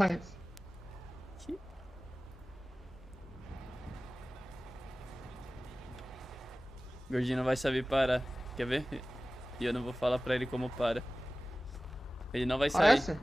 Rapaz. Gordinho não vai saber parar. Quer ver? E eu não vou falar pra ele como para. Ele não vai sair. essa.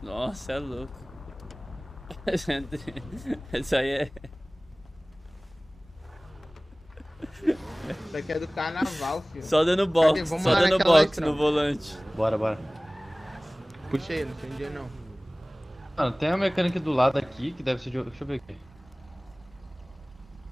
Nossa, é louco. Essa aí é. Isso aqui é do carnaval, filho. Só dando box, só dando box no volante. Bora, bora. Puxa aí, não entendi não. Mano, tem a mecânica do lado aqui que deve ser de. Deixa eu ver aqui.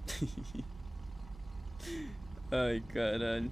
Ai, caralho.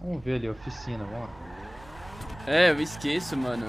Vamos ver ali, oficina, vamos lá. É, eu esqueço, mano.